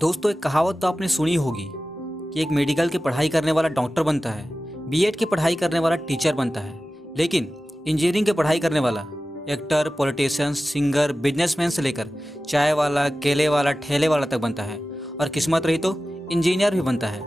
दोस्तों, एक कहावत तो आपने सुनी होगी कि एक मेडिकल की पढ़ाई करने वाला डॉक्टर बनता है बीएड की पढ़ाई करने वाला टीचर बनता है। लेकिन इंजीनियरिंग की पढ़ाई करने वाला, एक्टर, पॉलिटिशियन, सिंगर, बिजनेसमैन से लेकर चाय वाला, केले वाला, ठेले वाला तक बनता है और किस्मत रही तो इंजीनियर भी बनता है।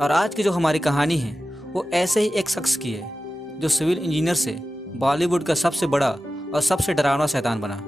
और आज की जो हमारी कहानी है, वो ऐसे ही एक शख्स की है, जो सिविल इंजीनियर से बॉलीवुड का सबसे बड़ा और सबसे डरावना शैतान बना।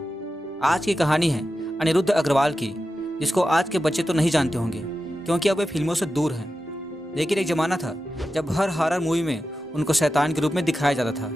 आज की कहानी है अनिरुद्ध अग्रवाल की जिसको आज के बच्चे तो नहीं जानते होंगे, क्योंकि अब वे फ़िल्मों से दूर हैं। लेकिन एक ज़माना था, जब हर हॉरर मूवी में उनको शैतान के रूप में दिखाया जाता था।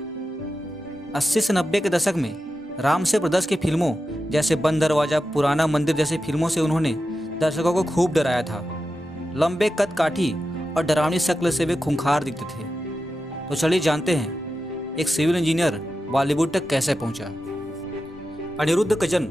अस्सी से नब्बे के दशक में राम से ब्रदर्स की फ़िल्मों जैसे बंद दरवाज़ा पुराना मंदिर जैसी फ़िल्मों से उन्होंने दर्शकों को खूब डराया था। लंबे कद काठी और डरावनी शक्ल से वे खूंखार दिखते थे। तो चलिए जानते हैं, एक सिविल इंजीनियर बॉलीवुड तक कैसे पहुँचा। अनिरुद्ध का जन्म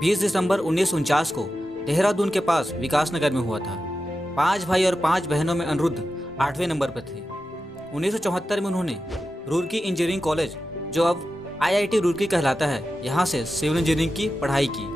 20 दिसंबर उन्नीस सौ उनचास को देहरादून के पास विकास नगर में हुआ था। पाँच भाई और पाँच बहनों में अनिरुद्ध आठवें नंबर पर थे। उन्नीस सौ चौहत्तर में उन्होंने रुड़की इंजीनियरिंग कॉलेज, जो अब आईआईटी रुड़की कहलाता है, यहाँ से सिविल इंजीनियरिंग की पढ़ाई की।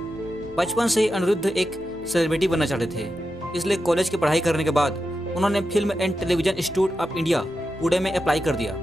बचपन से ही अनिरुद्ध एक सेलिब्रिटी बनना चाहते थे। इसलिए कॉलेज की पढ़ाई करने के बाद उन्होंने film and television institute of India, Pune में अप्लाई कर दिया,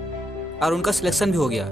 और उनका सिलेक्शन भी हो गया।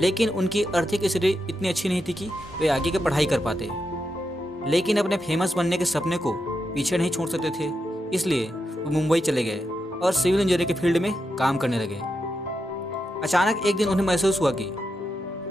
लेकिन उनकी आर्थिक स्थिति इतनी अच्छी नहीं थी कि वे आगे की पढ़ाई कर पाते। लेकिन अपने फ़ेमस बनने के सपने को पीछे नहीं छोड़ सकते थे, इसलिए वो मुंबई चले गए और सिविल इंजीनियरिंग के फ़ील्ड में काम करने लगे। अचानक एक दिन उन्हें महसूस हुआ कि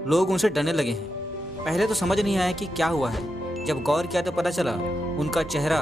लोग उनसे डरने लगे हैं। पहले तो समझ नहीं आया कि क्या हुआ है। जब गौर किया तो पता चला, उनका चेहरा,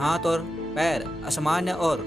हाथ और पैर असामान्य और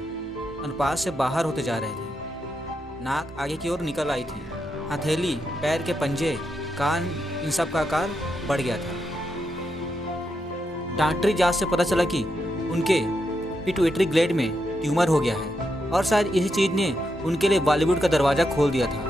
अनुपात से बाहर होते जा रहे थे। नाक आगे की ओर निकल आई थी। हथेली, पैर के पंजे, कान, इन सब का आकार बढ़ गया था। डॉक्टरी जाँच से पता चला कि उनके पिटुइटरी ग्लेड में ट्यूमर हो गया है और शायद इसी चीज़ ने उनके लिए बॉलीवुड का दरवाज़ा खोल दिया था।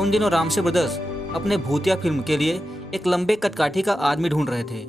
उन दिनों रामसे ब्रदर्स अपने भूतिया फ़िल्म के लिए एक लंबे कटकाठी का आदमी ढूंढ रहे थे।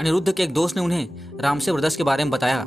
अनिरुद्ध के एक दोस्त ने उन्हें रामसे ब्रदर्स के बारे में बताया।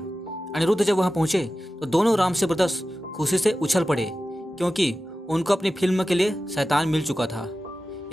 अनिरुद्ध जब वहाँ पहुँचे तो दोनों रामसे ब्रदर्स खुशी से उछल पड़े, क्योंकि उनको अपनी फ़िल्म के लिए शैतान मिल चुका था।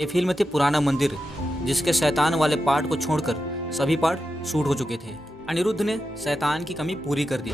ये फ़िल्म थी पुराना मंदिर, जिसके शैतान वाले पार्ट को छोड़कर सभी पार्ट शूट हो चुके थे। अनिरुद्ध ने शैतान की कमी पूरी कर दी।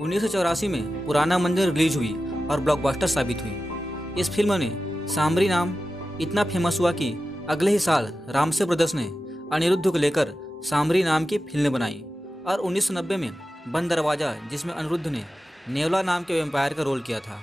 उन्नीस सौ चौरासी में पुराना मंदिर रिलीज़ हुई और ब्लॉकबस्टर साबित हुई। इस फ़िल्म ने सामरी नाम इतना फ़ेमस हुआ कि अगले ही साल रामसे ब्रदर्स ने अनिरुद्ध को लेकर सामरी नाम की फ़िल्म बनाई। और 1990 में बंद दरवाज़ा जिसमें अनिरुद्ध ने नेवला नाम के वेम्पायर का रोल किया था।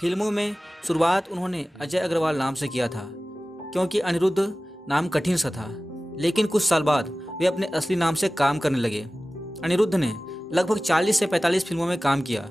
फ़िल्मों में शुरुआत उन्होंने अजय अग्रवाल नाम से किया था, क्योंकि अनिरुद्ध नाम कठिन सा था। लेकिन कुछ साल बाद वे अपने असली नाम से काम करने लगे। अनिरुद्ध ने लगभग 40 से 45 फ़िल्मों में काम किया।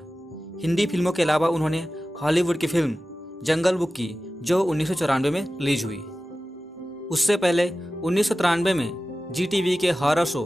हिंदी फ़िल्मों के अलावा उन्होंने हॉलीवुड की फ़िल्म जंगल बुक की, जो उन्नीस सौ चौरानवे में रिलीज़ हुई। उससे पहले उन्नीस में जीटीवी के horror show,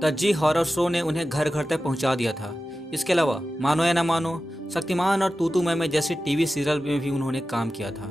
the Zee horror show ने उन्हें घर घर तक पहुँचा दिया था। इसके अलावा मानो या ना मानो, शक्तिमान और तूतू मैं जैसे टीवी सीरियल में भी उन्होंने काम किया था।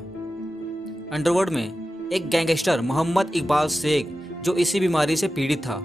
अंडरवर्ल्ड में एक गैंगस्टर मोहम्मद इकबाल शेख जो इसी बीमारी से पीड़ित था।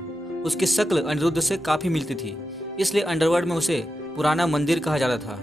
उसकी शक्ल अनिरुद्ध से काफ़ी मिलती थी, इसलिए अंडरवर्ल्ड में उसे पुराना मंदिर कहा जाता था।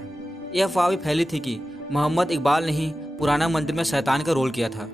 यह अफवाह भी फैली थी कि मोहम्मद इकबाल ने ही पुराना मंदिर में शैतान का रोल किया था।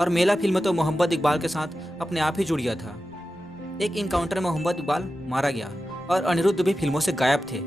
और मेला फ़िल्म तो मोहम्मद इकबाल के साथ अपने आप ही जुड़ गया था। एक इनकाउंटर में मोहम्मद इकबाल मारा गया और अनिरुद्ध भी फ़िल्मों से गायब थे।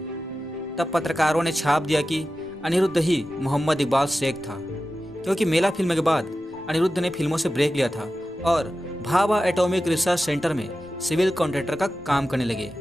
तब पत्रकारों ने छाप दिया कि अनिरुद्ध ही मोहम्मद इकबाल शेख था, क्योंकि मेला फ़िल्म के बाद अनिरुद्ध ने फ़िल्मों से ब्रेक लिया था और भाभा एटॉमिक रिसर्च सेंटर में सिविल कॉन्ट्रैक्टर का काम करने लगे।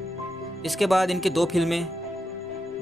इसके बाद इनकी दो फ़िल्में,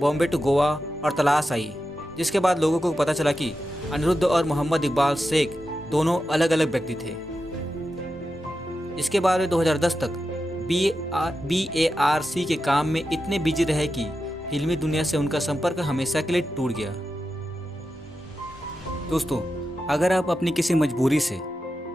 बॉम्बे टू गोवा और तलाश आई, जिसके बाद लोगों को पता चला कि अनिरुद्ध और मोहम्मद इकबाल शेख दोनों अलग अलग व्यक्ति थे। इसके बाद वे 2010 तक B R B A R C के काम में इतने बिज़ी रहे कि फिल्मी दुनिया से उनका संपर्क हमेशा के लिए टूट गया। दोस्तों, अगर आप अपनी किसी मजबूरी से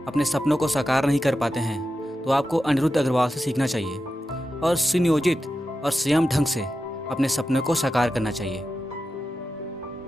अपने सपनों को साकार नहीं कर पाते हैं तो आपको अनिरुद्ध अग्रवाल से सीखना चाहिए और सुनियोजित और संयम ढंग से अपने सपने को साकार करना चाहिए।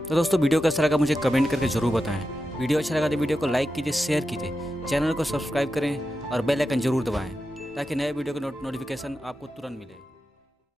तो दोस्तों, वीडियो कैसा लगा मुझे कमेंट करके ज़रूर बताएँ। वीडियो अच्छा लगा तो वीडियो को लाइक कीजिए, शेयर कीजिए, चैनल को सब्सक्राइब करें और बेल आइकन ज़रूर दबाएँ, ताकि नए वीडियो का नोटिफिकेशन आपको तुरंत मिले।